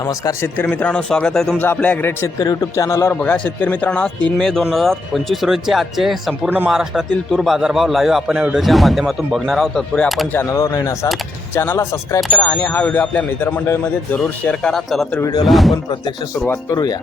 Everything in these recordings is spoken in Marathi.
नमस्कार शेतकरी मित्रांनो स्वागत आहे तुमचं आपल्या ग्रेट शेतकरी यूट्यूब चॅनलवर बघा शेतकरी मित्रांनो आज तीन मे दोन हजार पंचवीस रोजचे आजचे संपूर्ण महाराष्ट्रातील तूर बाजारभाव लाईव्ह आपण या व्हिडिओच्या माध्यमातून बघणार आहोत. तत्पूर्वी आपण चॅनलवर नवीन असाल चॅनलला सबस्क्राईब करा आणि हा व्हिडिओ आपल्या मित्रमंडळीमध्ये जरूर शेअर करा. चला तर व्हिडिओला आपण प्रत्यक्ष सुरुवात करूया.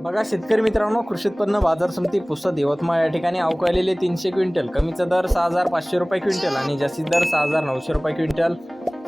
बघा शेतकरी मित्रांनो कृषी उत्पन्न बाजार समिती पुस्तक यवतमाळ या ठिकाणी अवकाळलेले तीनशे क्विंटल. कमीचा दर सहा हजार पाचशे रुपये क्विंटल आणि जास्तीत दर सहा हजार नऊशे रुपये क्विंटल.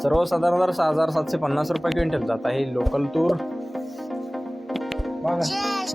सर्वसाधारण दर सहा हजार सातशे पन्नास रुपये क्विंटल जात आहे लोकल तूर बघा.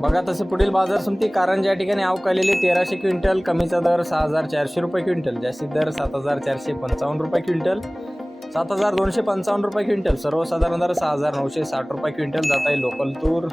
बघा तसे पुढील बाजार समिती. कारण ज्या ठिकाणी अवकाळलेले तेराशे क्विंटल कमीचा दर सहा हजार चारशे रुपये क्विंटल जास्तीत दर सात हजार चारशे पंचावन्न रुपये क्विंटल. सात हजार दोनशे पंचावन्न रुपये क्विंटल सर्वसाधारण दर सहा हजार नऊशे साठ रुपये क्विंटल जात आहे लोकल तूर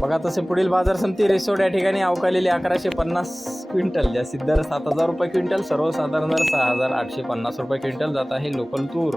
बघा तसे पुढील बाजार समिती रिसोड या ठिकाणी अवकालेली अकराशे पन्नास क्विंटल. जास्तीत दर सात हजार रुपये क्विंटल सर्वसाधारण दर सहा हजार आठशे पन्नास रुपये क्विंटल जात आहे लोकल तूर.